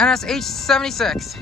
NSH76.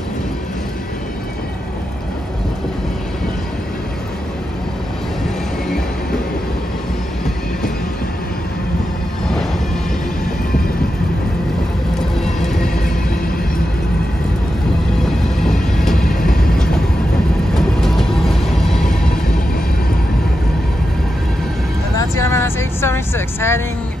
Montana Mass 876 heading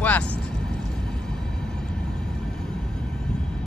west.